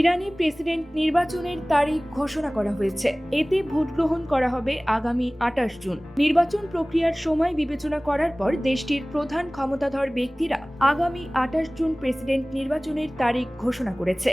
ইরানে প্রেসিডেন্ট নির্বাচনের তারিখ ঘোষণা করা হয়েছে। এতে ভোট গ্রহণ করা হবে আগামী আটাশ জুন। নির্বাচন প্রক্রিয়ার সময় বিবেচনা করার পর দেশটির প্রধান ক্ষমতাধর ব্যক্তিরা আগামী আটাশ জুন প্রেসিডেন্ট নির্বাচনের তারিখ ঘোষণা করেছে।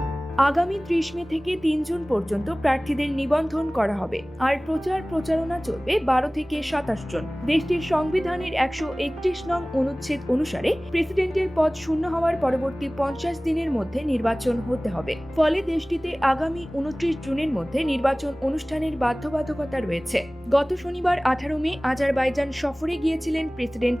আগামী ত্রিশ মে থেকে তিন জুন পর্যন্ত প্রার্থীদের নিবন্ধন করা হবে। আর প্রচার প্রচারণা চলবে বারো থেকে সাতাশ জন। দেশটির সংবিধানের একশো একত্রিশ নং অনুচ্ছেদ অনুসারে প্রেসিডেন্টের পদ শূন্য হওয়ার পরবর্তী পঞ্চাশ দিনের মধ্যে নির্বাচন হতে হবে। ফলে দেশটিতে আগামী উনত্রিশ জুনের মধ্যে নির্বাচন অনুষ্ঠানের বাধ্যবাধকতা রয়েছে। গত শনিবার আঠারো মে আজারবাইজান সফরে গিয়েছিলেন প্রেসিডেন্ট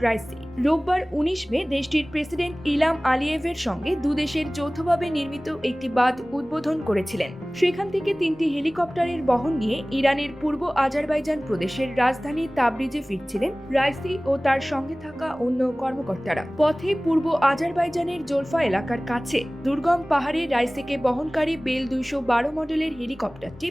রাইসি। রোববার উনিশ মে দেশটির প্রেসিডেন্ট ইলাম আলিয়েভের সঙ্গে দুদেশের যৌথভাবে নির্মিত একটি বাঁধ উদ্বোধন করেছিলেন। সেখান থেকে তিনটি হেলিকপ্টারের বহন নিয়ে ইরানের পূর্ব আজারবাইজান প্রদেশের রাজধানী তাবরিজে ফিরছিলেন রাইসি ও তার সঙ্গে থাকা অন্য কর্মকর্তারা। পথে পূর্ব আজারবাইজানের জোলফা এলাকার কাছে দুর্গম পাহাড়ে রাইসিকে বহনকারী বেল দুইশো বারো মডেলের হেলিকপ্টারটি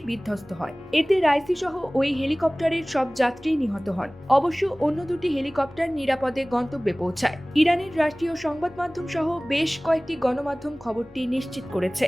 বিধ্বস্ত হয়। এতে রাইসি সহ ওই হেলিকপ্টারের সব যাত্রী নিহত হন। অবশ্য অন্য দুটি হেলিকপ্টার নিরাপদে গন্তব্যে পৌঁছায়। ইরানের রাষ্ট্রীয় সংবাদ মাধ্যম সহ বেশ কয়েকটি গণমাধ্যম খবরটি নিশ্চিত করেছে।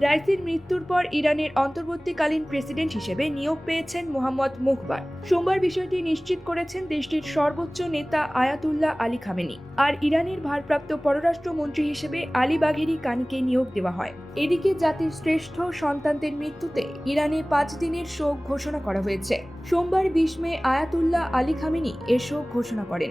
রাইসির মৃত্যুর পর ইরানের অন্তর্বর্তীকালীন প্রেসিডেন্ট হিসেবে নিয়োগ পেয়েছেন মোহাম্মদ মুখবার। সোমবার বিষয়টি নিশ্চিত করেছেন দেশটির সর্বোচ্চ নেতা আয়াতুল্লাহ আলী খামেনি। আর ইরানের ভারপ্রাপ্ত পররাষ্ট্রমন্ত্রী হিসেবে আলী বাঘেরি কানিকে নিয়োগ দেওয়া হয়। এদিকে জাতির শ্রেষ্ঠ সন্তানদের মৃত্যুতে ইরানে পাঁচ দিনের শোক ঘোষণা করা হয়েছে। সোমবার বিশ মে আয়াতুল্লাহ আলী খামেনি এ শোক ঘোষণা করেন।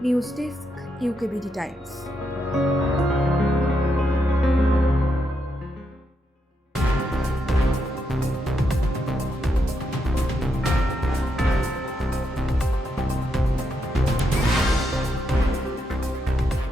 News desk UKBD Times.